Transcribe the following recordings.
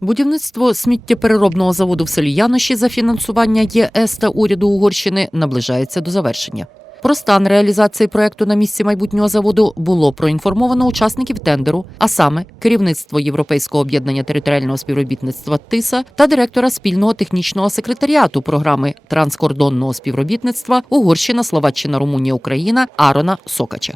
Будівництво сміттєпереробного заводу в селі Яноші за фінансування ЄС та уряду Угорщини наближається до завершення. Про стан реалізації проекту на місці майбутнього заводу було проінформовано учасників тендеру, а саме керівництво Європейського об'єднання територіального співробітництва ТИСА та директора спільного технічного секретаріату програми транскордонного співробітництва Угорщина, Словаччина, Румунія, Україна Арона Сокача.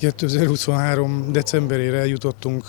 2023. decemberére eljutottunk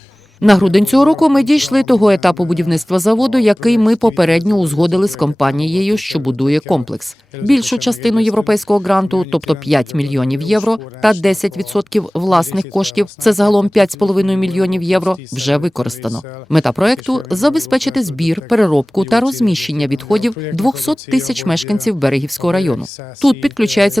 На грудень цього року ми дійшли того етапу будівництва заводу, який ми попередньо узгодили з компанією, що будує комплекс. Більшу частину європейського гранту, тобто 5 мільйонів євро, та 10% власних коштів, це загалом 5,5 мільйонів євро, вже використано. Мета проекту забезпечити збір, переробку та розміщення відходів 200 тисяч мешканців берегівського району. Тут підключається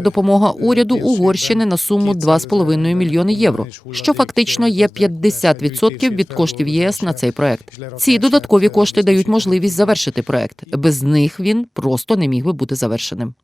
допомога уряду Угорщини на суму 2,5 мільйони євро, що фактично є 50% від коштів єС на цей проект. Ці додаткові кошти дають можливість завершити проект. Без них він просто не міг би бути завершеним.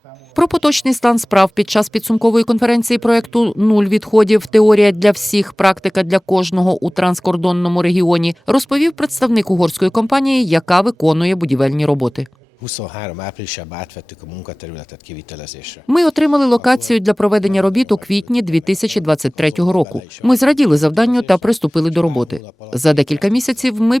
Про поточний стан справ під час підсумкової конференції проекту Нуль відходів. Теорія для всіх, практика для кожного у транскордонному регіоні розповів представник угорської компанії, яка виконує будівельні роботи. 23 áprilisában átvettük a munkaterületet kivitelezésre. Ми отримали локацію для проведення робіт у квітні 2023 року. Ми зраділи завданню та приступили до роботи. За декілька місяців ми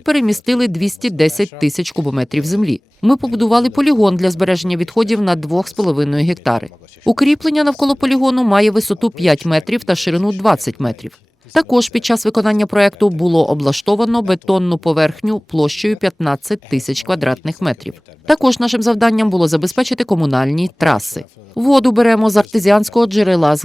перемістили 210 тисяч кубометрів землі. Ми побудували полігон для збереження відходів на 2,5 гектари. Укріплення навколо полігону має висоту 5 метрів та ширину 20 метрів. Також під час виконання проекту було облаштовано бетонну поверхню площею 15 тисяч квадратних метрів. Також нашим завданням було забезпечити комунальні траси. Воду беремо з артезіанського джерела з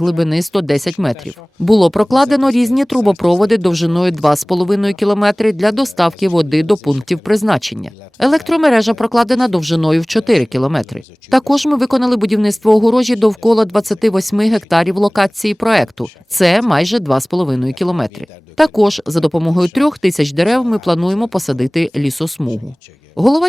глибини 110 метрів. Було прокладено різні трубопроводи довжиною 2,5 кілометри для доставки води до пунктів призначення. Електромережа прокладена довжиною в 4 кілометри. Також ми виконали будівництво огорожі довкола 28 гектарів локації проекту. Це майже 2,5 кілометри. Також за допомогою трьох тисяч дерев ми плануємо посадити лісосмугу. Голова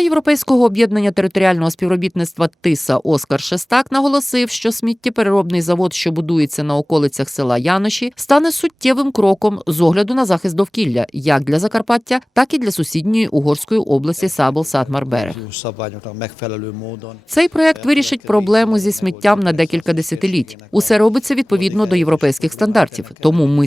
Європейського об'єднання територіального співробітництва ТИСА Оскар Шестак наголосив, що сміттєпереробний завод, що будується на околицях села Яноші, стане суттєвим кроком з огляду на захист довкілля як для Закарпаття, так і для сусідньої угорської області Сабл Сатмар Берег. szabványoknak megfelelő módon. Цей проект вирішить проблему зі сміттям на декілька десятиліть. Усе робиться відповідно до європейських стандартів. Тому ми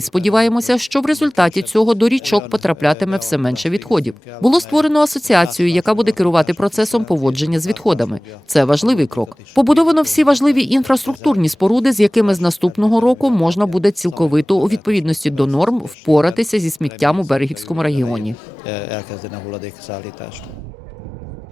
сподіваємося, що в результаті цього до річок потраплятиме все менше відходів. Було створено асоціацію, яка буде керувати процесом поводження з відходами. Це важливий крок. Побудовано всі важливі інфраструктурні споруди, з якими з наступного року можна буде цілковито у відповідності до норм впоратися зі сміттям у берегівському регіоні.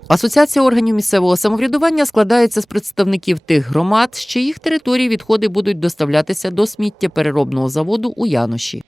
Асоціація органів місцевого самоврядування складається з представників тих громад, з чиїх територій відходи будуть доставлятися до сміттєпереробного заводу у Яноші.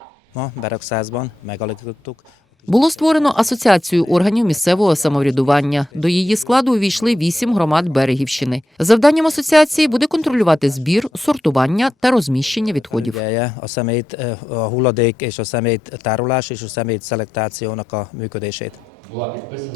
Було створено асоціацію органів місцевого самоврядування. До її складу увійшли вісім громад Берегівщини. Завданням асоціації буде контролювати збір, сортування та розміщення відходів. a szemét, a hulladék és a szemét tárolás és a.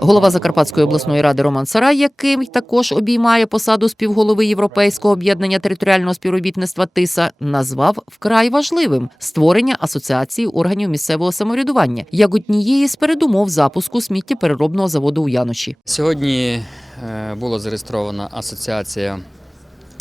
Голова Закарпатської обласної ради Роман Сарай, який також обіймає посаду співголови Європейського об'єднання територіального співробітництва ТИСА, назвав вкрай важливим створення асоціації органів місцевого самоврядування як однієї з передумов запуску сміттєпереробного заводу у Яноші. Сьогодні е, була зареєстрована асоціація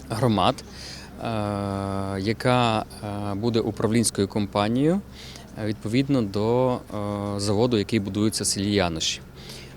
громад, е, яка е, буде управлінською компанією відповідно до е, заводу, який будується в селі Яноші.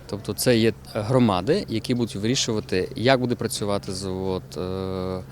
Тобто це є громади, які будуть вирішувати, як буде працювати завод, е, е,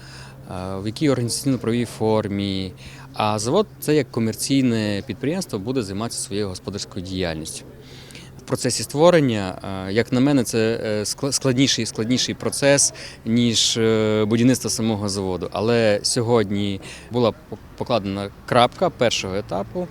в якій організаційно-правій формі. А завод це як комерційне підприємство буде займатися своєю господарською діяльністю. В процесі створення, е, як на мене, це е, скла- складніший складніший процес, ніж е, будівництво самого заводу. Але сьогодні була покладена крапка першого етапу,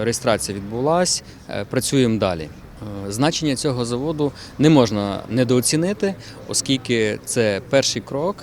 реєстрація відбулась, е, працюємо далі. Значення цього заводу не можна недооцінити, оскільки це перший крок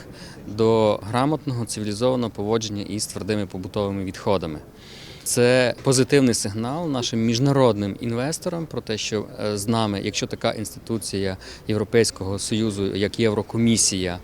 до грамотного цивілізованого поводження із твердими побутовими відходами. Це позитивний сигнал нашим міжнародним інвесторам про те, що е, з нами, якщо така інституція Європейського союзу, як Єврокомісія,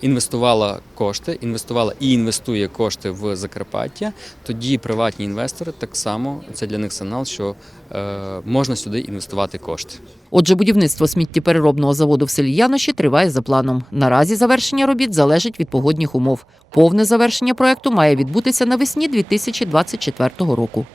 інвестувала кошти, інвестувала і інвестує кошти в Закарпаття, тоді приватні інвестори так само це для них сигнал, що е, можна сюди інвестувати кошти. Отже, будівництво сміттєпереробного заводу в селі Яноші триває за планом. Наразі завершення робіт залежить від погодних умов. Повне завершення проекту має відбутися навесні 2024 року.